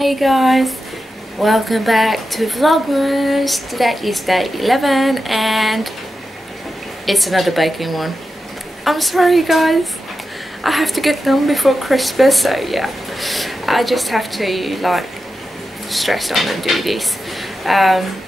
Hey guys, welcome back to Vlogmas. Today is day 11 and it's another baking one. I'm sorry guys, I have to get done before Christmas so yeah, I just have to like stress on and do this. Um,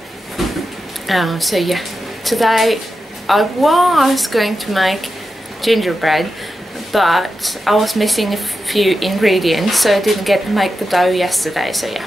uh, so yeah, today I was going to make gingerbread but I was missing a few ingredients so I didn't get to make the dough yesterday so yeah.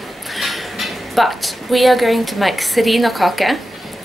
But we are going to make serinakake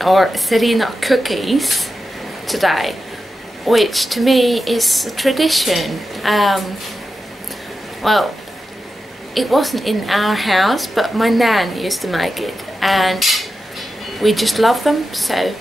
or serena cookies today which to me is a tradition. Um, well it wasn't in our house but my nan used to make it and we just love them so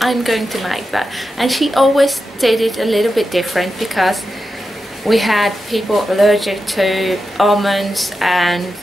I'm going to make that. And she always did it a little bit different because we had people allergic to almonds and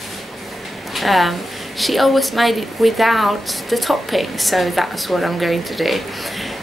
um, she always made it without the topping. So that's what I'm going to do.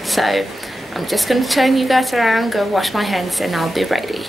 So I'm just going to turn you guys around go wash my hands and I'll be ready.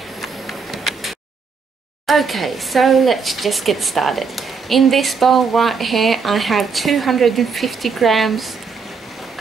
Okay so let's just get started. In this bowl right here I have 250 grams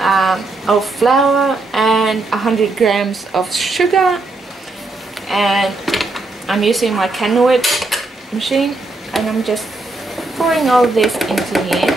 um, of flour and 100 grams of sugar. And I'm using my Kenwood machine and I'm just pouring all this into here.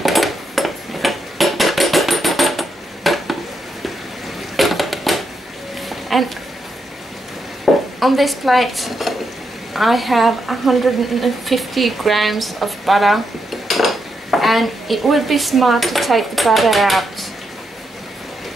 And on this plate I have 150 grams of butter. And it would be smart to take the butter out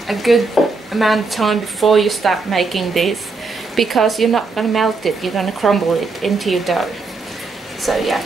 a good amount of time before you start making this because you're not going to melt it you're going to crumble it into your dough. So yeah.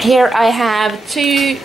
Here I have two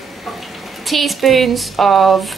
teaspoons of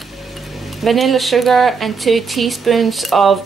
vanilla sugar and two teaspoons of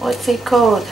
what's it called?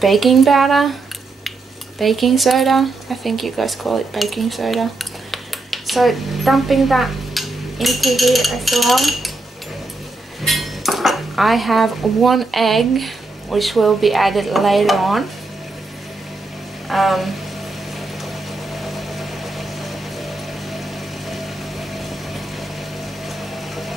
Baking powder? Baking soda? I think you guys call it baking soda. So dumping that into here as well. I have one egg which will be added later on. Um,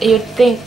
you'd think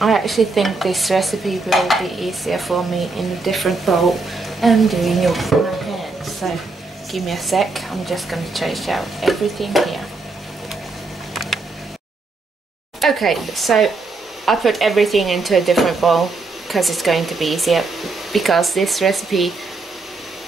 I actually think this recipe will be easier for me in a different bowl and doing it with my hands so give me a sec. I'm just going to change out everything here. Okay so I put everything into a different bowl because it's going to be easier because this recipe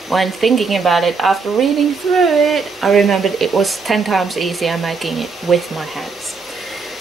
when thinking about it after reading through it I remembered it was 10 times easier making it with my hands.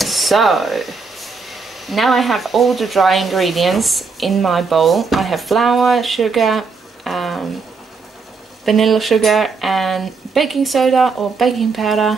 So now I have all the dry ingredients in my bowl. I have flour, sugar, um, vanilla sugar and baking soda or baking powder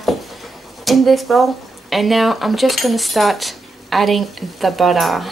in this bowl. And now I'm just going to start adding the butter.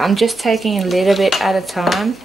I'm just taking a little bit at a time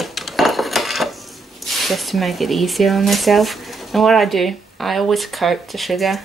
just to make it easier on myself. And what I do I always coat the sugar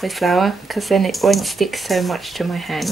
with flour because then it won't stick so much to my hand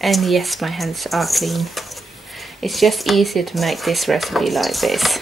and yes my hands are clean it's just easier to make this recipe like this.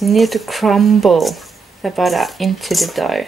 Need to crumble the butter into the dough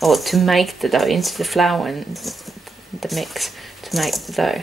or to make the dough into the flour and the mix to make the dough.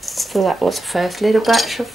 So that was the first little batch of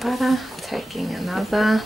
butter, taking another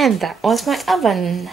and that was my oven.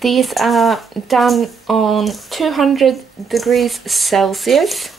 These are done on 200 degrees Celsius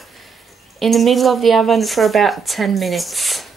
in the middle of the oven for about 10 minutes.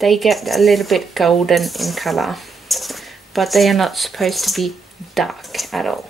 They get a little bit golden in color but they are not supposed to be dark at all.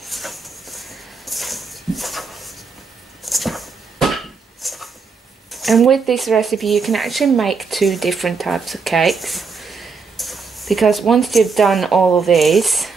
And with this recipe you can actually make two different types of cakes because once you've done all of these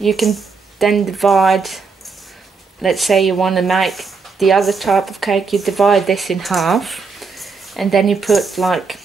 you can then divide let's say you want to make the other type of cake you divide this in half and then you put like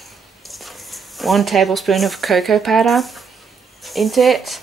one tablespoon of cocoa powder into it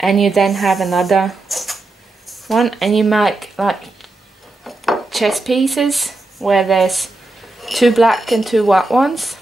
and you then have another one and you make like chess pieces where there's two black and two white ones.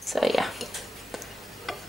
So yeah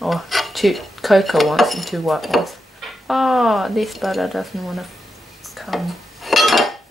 or two cocoa ones and two white ones. Oh this butter doesn't want to come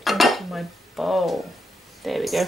into my bowl. There we go.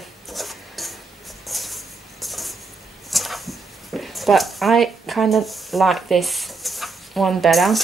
But I kind of like this one better.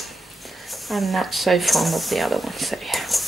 I'm not so fond of the other one so yeah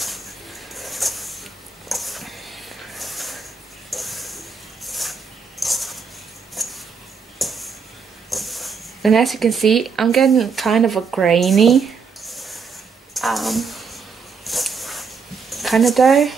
and as you can see I'm getting kind of a grainy um, kind of dough.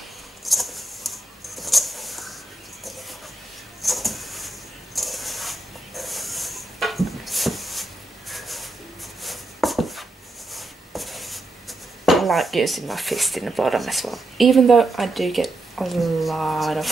I like using my fist in the bottom as well even though I do get a lot of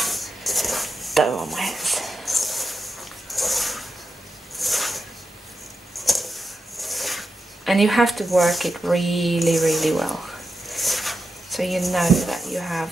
dough on my hands and you have to work it really really well. So you know that you have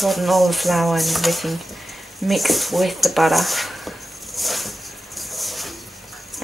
gotten all the flour and everything mixed with the butter.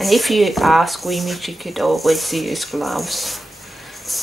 And if you are squeamish you could always use gloves.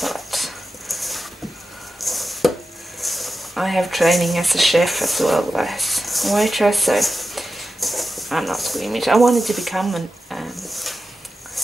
But I have training as a chef as well as a waitress so? I'm not squeamish. I wanted to become an um,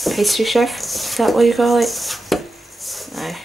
pastry chef, is that what you call it? No.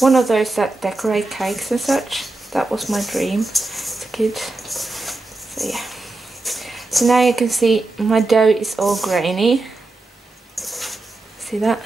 One of those that decorate cakes and such. That was my dream as a kid. So yeah. So now you can see my dough is all grainy. See that?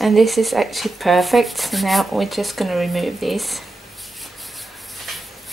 And this is actually perfect. So now we're just going to remove this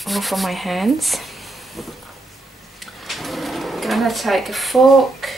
all from my hands. Gonna take a fork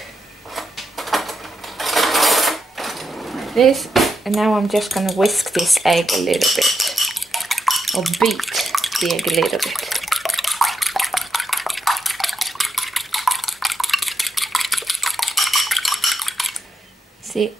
this and now I'm just gonna whisk this egg a little bit. Or beat the egg a little bit. See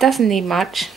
doesn't need much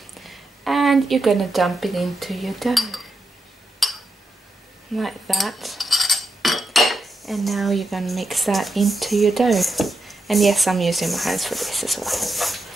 and you're gonna dump it into your dough. Like that. And now you're gonna mix that into your dough. And yes I'm using my hands for this as well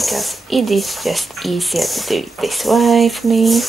because it is just easier to do it this way for me.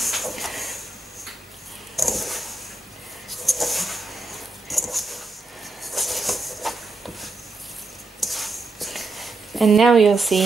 And now you'll see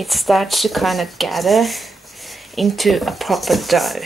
it starts to kind of gather into a proper dough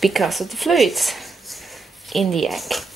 because of the fluids in the egg.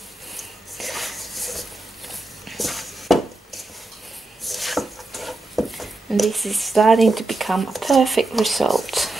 And this is starting to become a perfect result.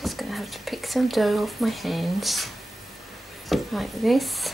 Just gonna have to pick some dough off my hands. Like this.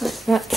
Like that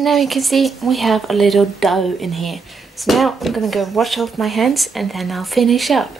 And now you can see we have a little dough in here. So now I'm going to go wash off my hands and then I'll finish up.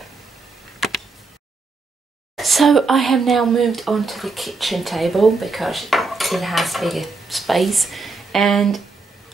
So I have now moved on to the kitchen table because it has bigger space and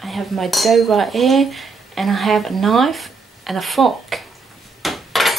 I have my dough right here and I have a knife and a fork.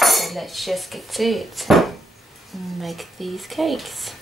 So let's just get to it and make these cakes.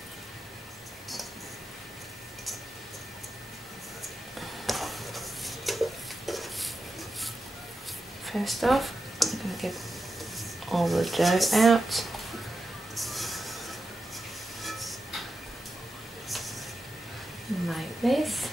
First off. I'm going to get all the dough out. Like this.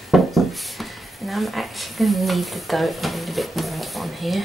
And I'm actually going to knead the dough a little bit more on here.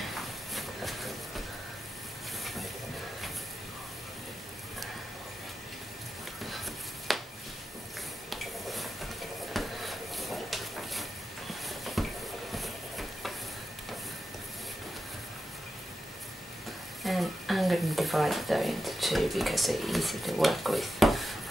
And I'm going to divide dough into two because they're easy to work with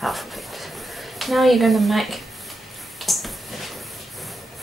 half of it. Now you're going to make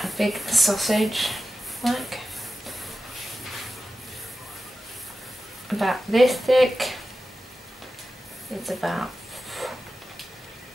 a big sausage like about this thick it's about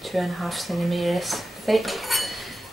two and a half centimeters thick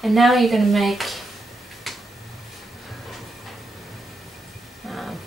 and now you're going to make um,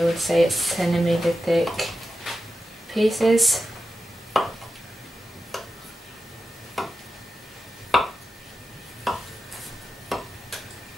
I would say it's centimeter thick pieces.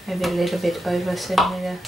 Maybe a little bit over centimeter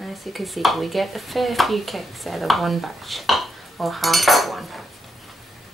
as you can see we get a fair few cakes out of one batch or half of one.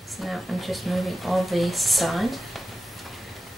So now I'm just moving all these aside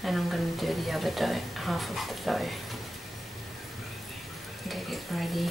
and I'm going to do the other dough, half of the dough. Get it ready.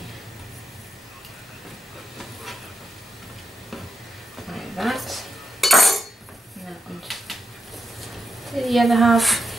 Like that. Now I'm just do the other half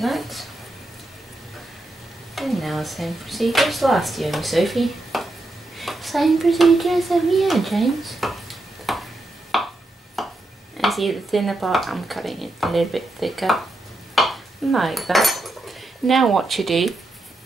that. And now same procedure as last year, Miss Sophie. Same procedure as every year, James. I see the thinner part, I'm cutting it a little bit thicker. Like that. Now what you do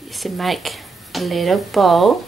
is to make a little bowl.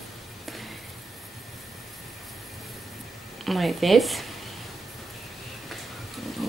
Like this.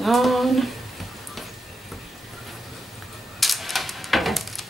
On.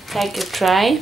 take your tray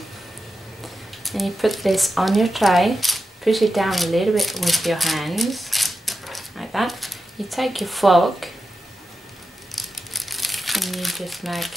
and you put this on your tray. Push it down a little bit with your hands like that. You take your fork and you just make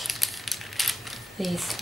these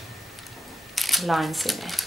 lines in it.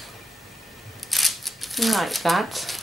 Like that.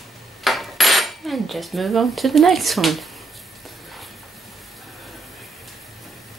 And just move on to the next one.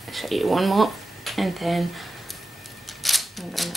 I'll show you one more and then I'm gonna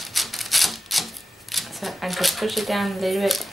so I just push it down a little bit,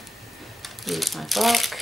use my fork,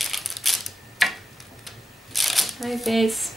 like this,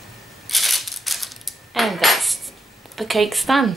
and that's the cake's done.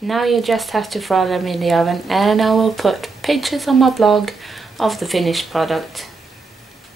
Now you just have to fry them in the oven and I will put pictures on my blog of the finished product.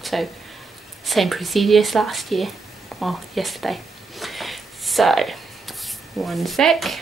So, same procedure as last year, or yesterday. So, one sec.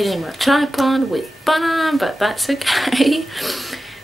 Filling my tripod with butter, but that's okay.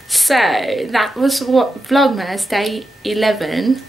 so that was what Vlogmas day 11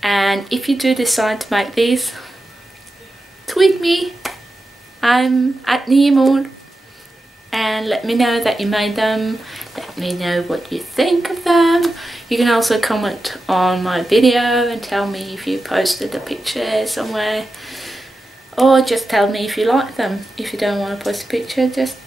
and if you do decide to make these, tweet me. I'm at Niemor and let me know that you made them. Let me know what you think of them. You can also comment on my video and tell me if you posted a picture somewhere or just tell me if you like them. If you don't want to post a picture just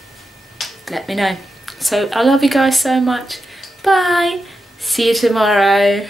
let me know. So I love you guys so much. Bye. See you tomorrow